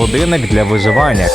Годинник для виживання.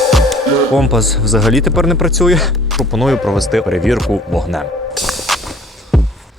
Компас взагалі тепер не працює. Пропоную провести перевірку вогнем.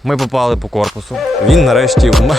Ми попали по корпусу. Він нарешті вмер.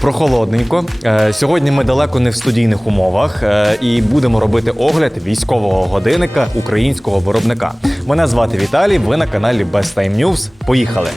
Прохолодненько. Е, Сьогодні ми далеко не в студійних умовах е, і будемо робити огляд військового годинника українського виробника. Мене звати Віталій. Ви на каналі Best Time News. Поїхали!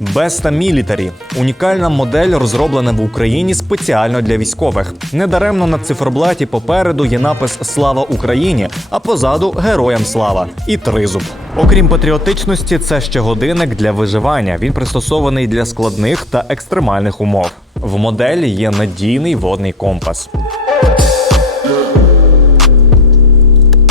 Besta Military – унікальна модель, розроблена в Україні спеціально для військових. Недаремно на циферблаті попереду є напис Слава Україні, а позаду Героям слава і тризуб. Окрім патріотичності, це ще годинник для виживання. Він пристосований для складних та екстремальних умов. В моделі є надійний водний компас.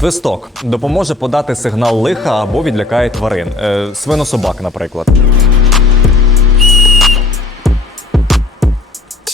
Свисток допоможе подати сигнал лиха або відлякає тварин. Е, свинособак, наприклад.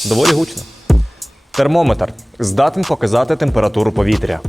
Доволі гучно. Термометр здатен показати температуру повітря.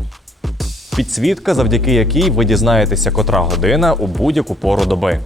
Підсвітка, завдяки якій ви дізнаєтеся, котра година у будь-яку пору доби.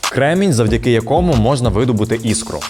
Кремінь, завдяки якому можна видобути іскру.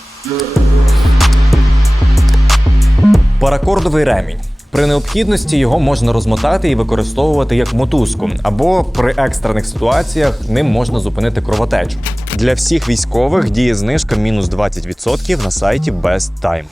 Паракордовий ремінь. При необхідності його можна розмотати і використовувати як мотузку, або при екстрених ситуаціях ним можна зупинити кровотечу. Для всіх військових діє знижка мінус 20% на сайті Best Time.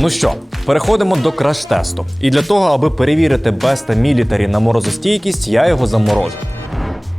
Ну що, переходимо до краш-тесту. І для того, аби перевірити Besta Military на морозостійкість, я його заморозив.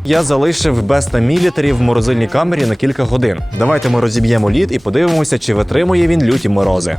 Я залишив Besta Military в морозильній камері на кілька годин. Давайте ми розіб'ємо лід і подивимося, чи витримує він люті морози.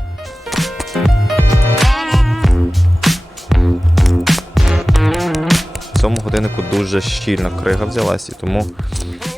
Годиннику дуже щільно крига взялась, і тому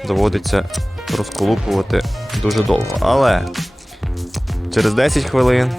доводиться розколупувати дуже довго. Але через 10 хвилин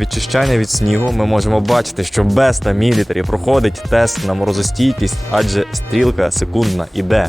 відчищання від снігу ми можемо бачити, що Беста Мілітарі проходить тест на морозостійкість, адже стрілка секундна іде.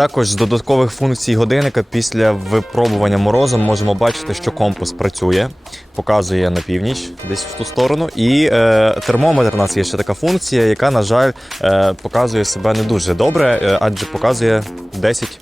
Також з додаткових функцій годинника після випробування морозом можемо бачити, що компас працює, показує на північ, десь в ту сторону. І е, термометр у нас є ще така функція, яка, на жаль, е, показує себе не дуже добре, е, адже показує 10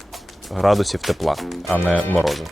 градусів тепла, а не морозу.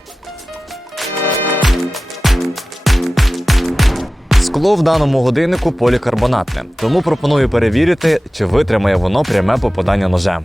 Скло в даному годиннику полікарбонатне, тому пропоную перевірити, чи витримає воно пряме попадання ножем.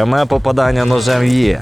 Пряме попадання ножем є.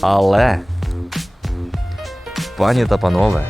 Але, пані та панове,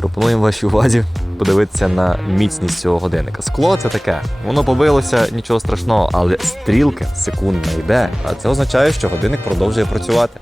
пропонуємо вашій увазі подивитися на міцність цього годинника. Скло це таке, воно побилося, нічого страшного, але стрілка секундна йде, а це означає, що годинник продовжує працювати.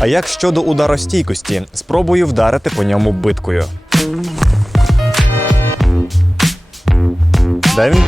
А як щодо ударостійкості? Спробую вдарити по ньому биткою. Де він?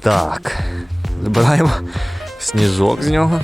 Так. Збираємо сніжок з нього.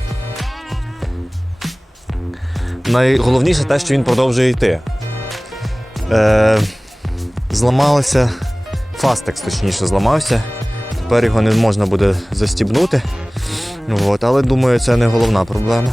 Найголовніше те, що він продовжує йти. Е, зламалося. Фастекс, точніше, зламався. Тепер його не можна буде застібнути. От, але думаю, це не головна проблема,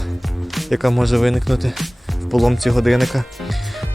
яка може виникнути в поломці годинника.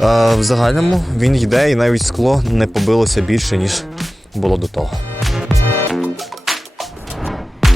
В загальному він йде і навіть скло не побилося більше, ніж було до того.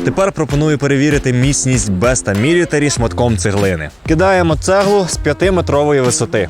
Тепер пропоную перевірити міцність Besta Military шматком цеглини. Кидаємо цеглу з 5-метрової висоти.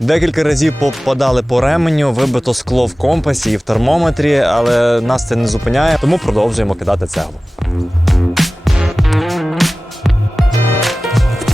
Декілька разів попадали по ременю, вибито скло в компасі і в термометрі, але нас це не зупиняє, тому продовжуємо кидати цеглу.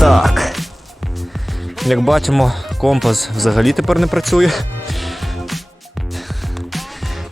Так. Як бачимо, компас взагалі тепер не працює.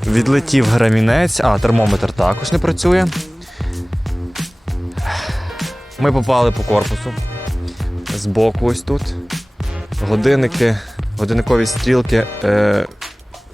Відлетів грамінець, а термометр також не працює. Ми попали по корпусу. Збоку ось тут. Годинники, годинникові стрілки е,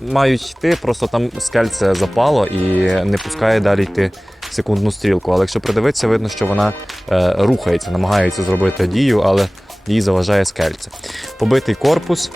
мають йти, просто там скельце запало і не пускає далі йти секундну стрілку. Але якщо придивитися, видно, що вона е, рухається, намагається зробити дію, але їй заважає скельце. Побитий корпус,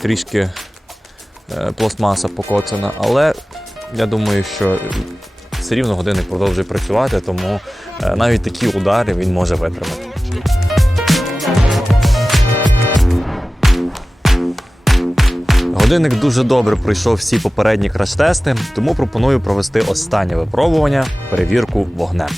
трішки е, пластмаса покоцана, але я думаю, що все рівно годинник продовжує працювати, тому е, навіть такі удари він може витримати. Годинник дуже добре пройшов всі попередні краш-тести, тому пропоную провести останнє випробування перевірку вогнем.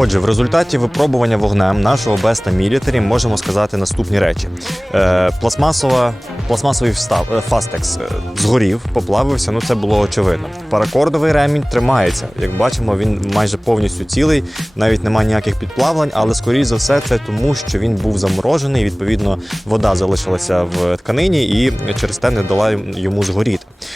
Отже, в результаті випробування вогнем нашого Беста Military можемо сказати наступні речі: е, пластмасова, пластмасовий встав, е, фастекс е, згорів, поплавився, ну це було очевидно. Паракордовий ремінь тримається. Як бачимо, він майже повністю цілий, навіть немає ніяких підплавлень, але скоріш за все це тому, що він був заморожений. Відповідно, вода залишилася в тканині і через те не дала йому згоріти.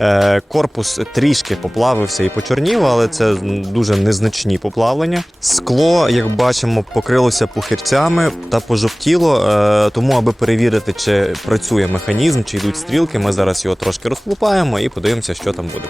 Е, корпус трішки поплавився і почорнів, але це дуже незначні поплавлення. Скло, як бачимо, покрилося пухирцями та пожовтіло. Е, тому, аби перевірити, чи працює механізм, чи йдуть стрілки, ми зараз його трошки розклупаємо і подивимося, що там буде.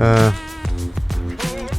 Е,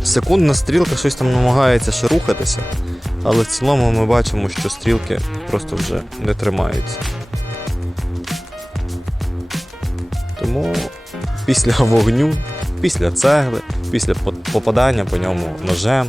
секундна стрілка щось там намагається ще рухатися, але в цілому ми бачимо, що стрілки просто вже не тримаються. Тому після вогню, після цегли, після попадання по ньому ножем,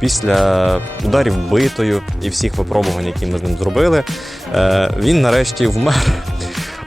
після ударів битою і всіх випробувань, які ми з ним зробили, е, він нарешті вмер.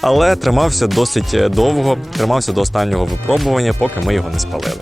Але тримався досить е, довго, тримався до останнього випробування, поки ми його не спалили.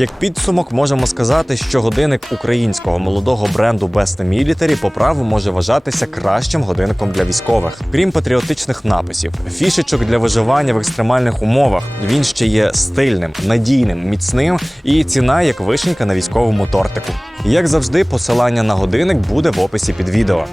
Як підсумок можемо сказати, що годинник українського молодого бренду Best Military по праву може вважатися кращим годинником для військових. Крім патріотичних написів, фішечок для виживання в екстремальних умовах. Він ще є стильним, надійним, міцним і ціна як вишенька на військовому тортику. Як завжди, посилання на годинник буде в описі під відео.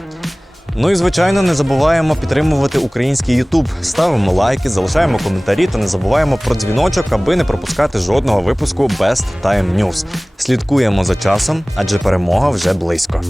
Ну і звичайно, не забуваємо підтримувати український YouTube. Ставимо лайки, залишаємо коментарі та не забуваємо про дзвіночок, аби не пропускати жодного випуску Best Time News. Слідкуємо за часом, адже перемога вже близько.